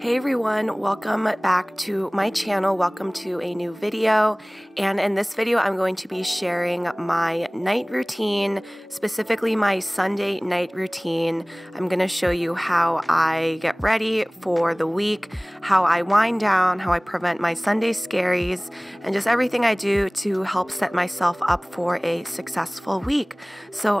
Hey everyone, welcome back to my channel. Welcome to a new video. And in this video, I'm going to be sharing my night routine, specifically my Sunday night routine. I'm going to show you how I get ready for the week, how I wind down, how I prevent my Sunday scaries, and just everything I do to help set myself up for a successful week. So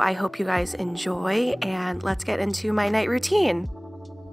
I hope you guys enjoy, and let's get into my night routine.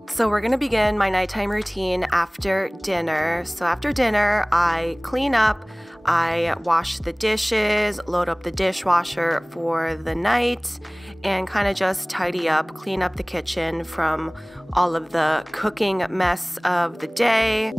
So, we're gonna begin my nighttime routine after dinner. So, after dinner, I clean up, I wash the dishes, load up the dishwasher for the night, and kind of just tidy up, clean up the kitchen from all of the cooking mess of the day.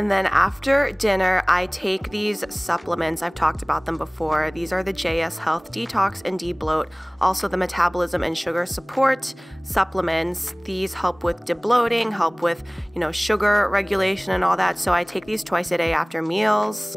And then after dinner, I take these supplements. I've talked about them before. These are the JS Health Detox and Debloat, also the metabolism and sugar support supplements. These help with debloating, help with, you know, sugar regulation and all that. So I take these twice a day after meals.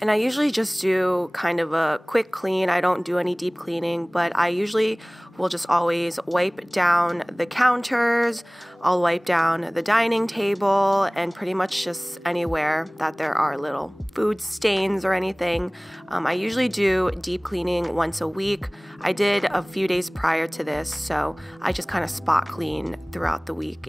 And I usually just do kind of a quick clean. I don't do any deep cleaning, but I usually will just always wipe down the counters. I'll wipe down the dining table and pretty much just anywhere that there are little food stains or anything. Um, I usually do deep cleaning once a week. I did a few days prior to this, so I just kind of spot clean throughout the week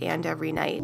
and every night.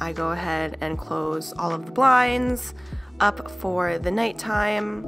I go ahead and close all of the blinds up for the nighttime.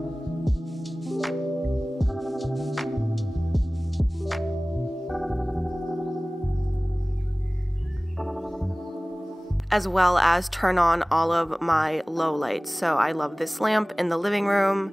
as well as turn on all of my low lights. So I love this lamp in the living room.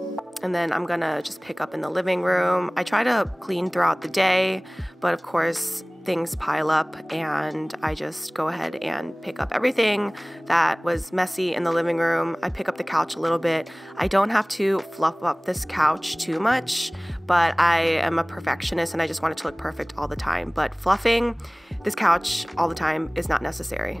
And then I'm gonna just pick up in the living room. I try to clean throughout the day, but of course, things pile up and I just go ahead and pick up everything that was messy in the living room. I pick up the couch a little bit. I don't have to fluff up this couch too much, but I am a perfectionist and I just want it to look perfect all the time. But fluffing this couch all the time is not necessary.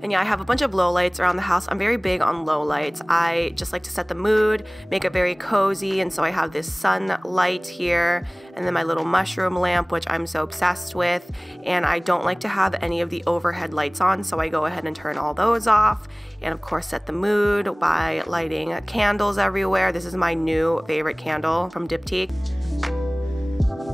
And yeah, I have a bunch of low lights around the house. I'm very big on low lights. I just like to set the mood, make it very cozy. And so I have this sun light here and then my little mushroom lamp, which I'm so obsessed with. And I don't like to have any of the overhead lights on. So I go ahead and turn all those off. And of course, set the mood by lighting candles everywhere. This is my new favorite candle from Diptyque.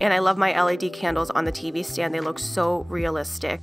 And I love my LED candles on the TV stand. They look so realistic.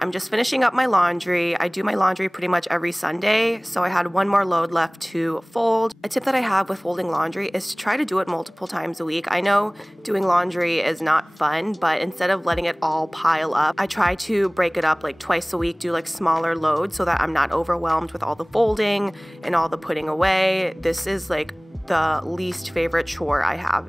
I'm just finishing up my laundry. I do my laundry pretty much every Sunday, so I had one more load left to fold. A tip that I have with folding laundry is to try to do it multiple times a week. I know doing laundry is not fun, but instead of letting it all pile up, I try to break it up like twice a week, do like smaller loads so that I'm not overwhelmed with all the folding and all the putting away. This is like the least favorite chore I have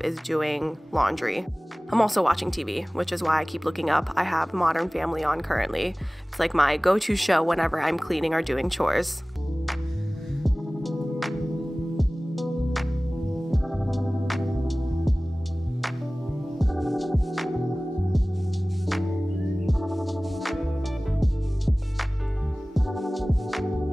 is doing laundry. I'm also watching TV, which is why I keep looking up. I have Modern Family on currently. It's like my go to show whenever I'm cleaning or doing chores.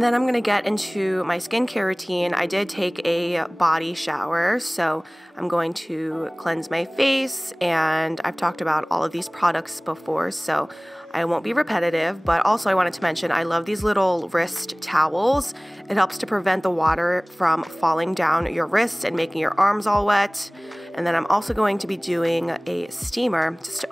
And then I'm gonna get into my skincare routine. I did take a body shower, so I'm going to cleanse my face, and I've talked about all of these products before, so I won't be repetitive, but also I wanted to mention I love these little wrist towels. It helps to prevent the water from falling down your wrists and making your arms all wet. And then I'm also going to be doing a steamer just to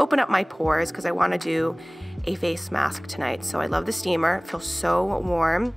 open up my pores because I want to do a face mask tonight. So I love the steamer, it feels so warm.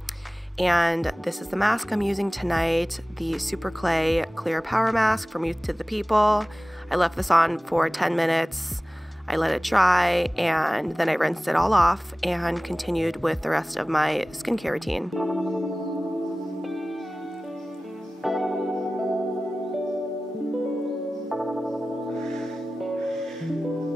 And this is the mask I'm using tonight, the Super Clay Clear Power Mask from Youth to the People. I left this on for 10 minutes. I let it dry and then I rinsed it all off and continued with the rest of my skincare routine.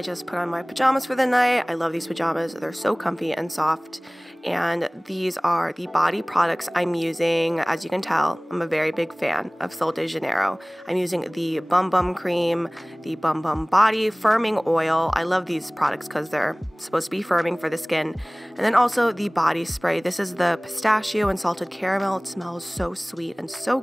I just put on my pajamas for the night. I love these pajamas. They're so comfy and soft. And these are the body products I'm using. As you can tell, I'm a very big fan of Sol de Janeiro. I'm using the Bum Bum Cream, the Bum Bum Body Firming Oil. I love these products because they're supposed to be firming for the skin. And then also the body spray. This is the pistachio and salted caramel. It smells so sweet and so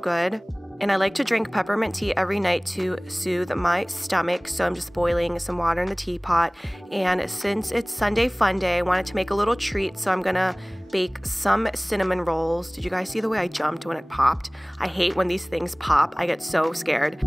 good. And I like to drink peppermint tea every night to soothe my stomach. So I'm just boiling some water in the teapot. And since it's Sunday fun day, I wanted to make a little treat. So I'm gonna bake some cinnamon rolls. Did you guys see the way I jumped when it popped? I hate when these things pop. I get so scared.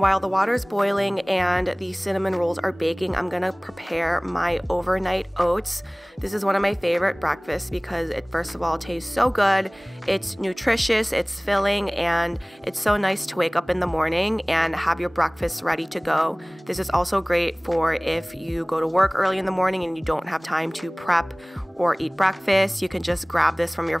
While the water is boiling and the cinnamon rolls are baking, I'm gonna prepare my overnight oats. This is one of my favorite breakfasts because it first of all tastes so good, it's nutritious, it's filling, and it's so nice to wake up in the morning and have your breakfast ready to go. This is also great for if you go to work early in the morning and you don't have time to prep or eat breakfast. You can just grab this from your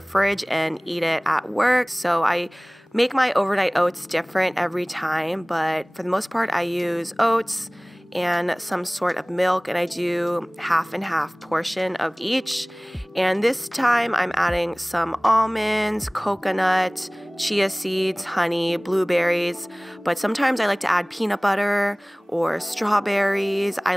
fridge and eat it at work. So I make my overnight oats different every time, but for the most part, I use oats and some sort of milk, and I do half and half portion of each. And this time, I'm adding some almonds, coconut, chia seeds, honey, blueberries, but sometimes I like to add peanut butter or strawberries. I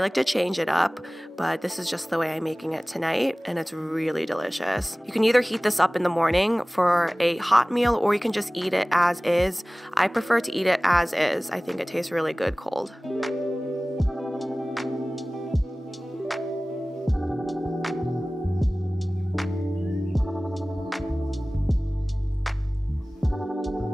like to change it up, but this is just the way I'm making it tonight, and it's really delicious. You can either heat this up in the morning for a hot meal or you can just eat it as is. I prefer to eat it as is. I think it tastes really good cold.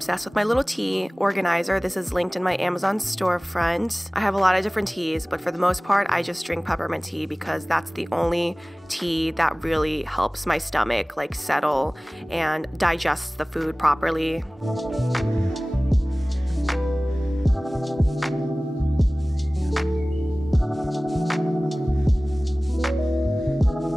Obsessed with my little tea organizer. This is linked in my Amazon storefront. I have a lot of different teas, but for the most part, I just drink peppermint tea because that's the only tea that really helps my stomach like settle and digest the food properly.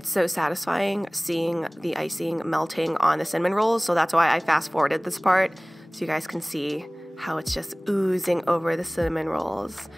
It's so satisfying seeing the icing melting on the cinnamon rolls, so that's why I fast forwarded this part so you guys can see how it's just oozing over the cinnamon rolls.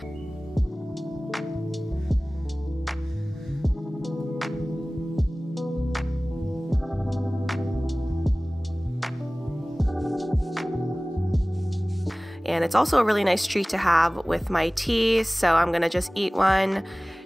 And it's also a really nice treat to have with my tea, so I'm gonna just eat one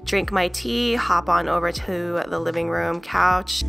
drink my tea, hop on over to the living room couch.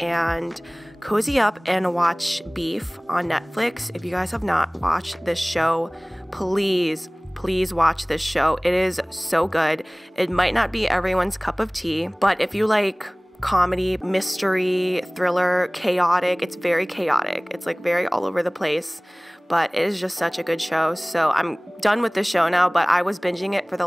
And cozy up and watch Beef on Netflix. If you guys have not watched this show, please please watch this show. It is so good. It might not be everyone's cup of tea, but if you like comedy, mystery, thriller, chaotic, it's very chaotic. It's like very all over the place, but it is just such a good show. So I'm done with the show now, but I was binging it for the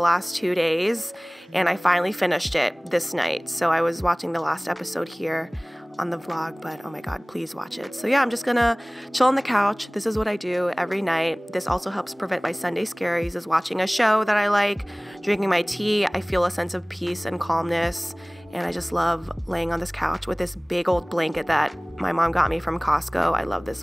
last two days and I finally finished it this night. So I was watching the last episode here on the vlog, but oh my god, please watch it. So yeah, I'm just gonna chill on the couch. This is what I do every night. This also helps prevent my Sunday scaries is watching a show that I like, drinking my tea. I feel a sense of peace and calmness. And I just love laying on this couch with this big old blanket that my mom got me from Costco. I love this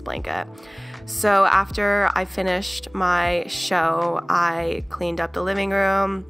blanket. So after I finished my show, I cleaned up the living room,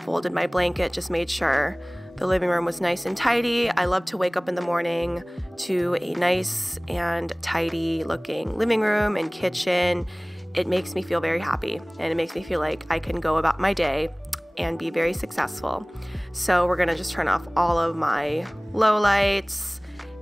folded my blanket, just made sure the living room was nice and tidy. I love to wake up in the morning to a nice and tidy looking living room and kitchen. It makes me feel very happy and it makes me feel like I can go about my day and be very successful. So we're gonna just turn off all of my low lights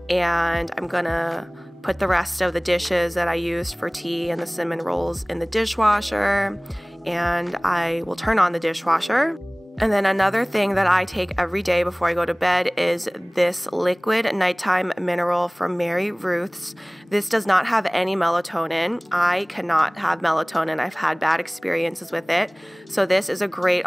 and I'm gonna put the rest of the dishes that I used for tea and the cinnamon rolls in the dishwasher and I will turn on the dishwasher and then another thing that I take every day before I go to bed is this liquid nighttime mineral from Mary Ruth's. This does not have any melatonin. I cannot have melatonin. I've had bad experiences with it. So this is a great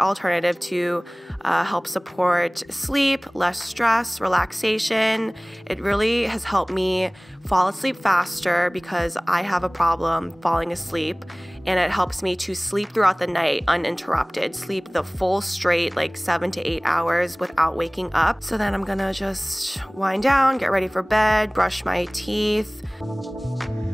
alternative to uh, help support sleep, less stress, relaxation. It really has helped me fall asleep faster because I have a problem falling asleep and it helps me to sleep throughout the night uninterrupted, sleep the full straight, like seven to eight hours without waking up. So then I'm gonna just wind down, get ready for bed, brush my teeth.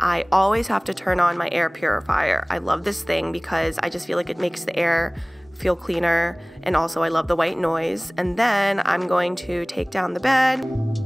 I always have to turn on my air purifier. I love this thing because I just feel like it makes the air feel cleaner and also I love the white noise. And then I'm going to take down the bed.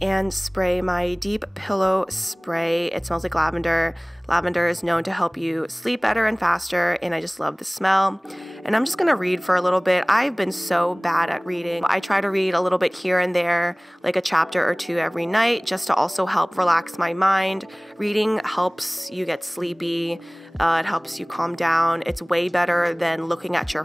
And spray my deep pillow spray. It smells like lavender. Lavender is known to help you sleep better and faster, and I just love the smell. And I'm just gonna read for a little bit. I've been so bad at reading. I try to read a little bit here and there, like a chapter or two every night, just to also help relax my mind. Reading helps you get sleepy. Uh, it helps you calm down. It's way better than looking at your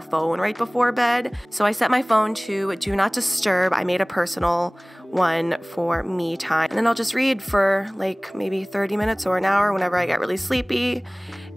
phone right before bed. So I set my phone to do not disturb. I made a personal one for me time. And then I'll just read for like maybe 30 minutes or an hour whenever I get really sleepy.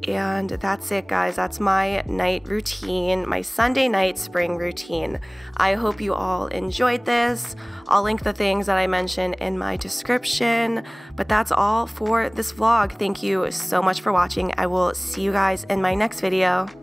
And that's it, guys. That's my night routine, my Sunday night spring routine. I hope you all enjoyed this. I'll link the things that I mentioned in my description. But that's all for this vlog. Thank you so much for watching. I will see you guys in my next video.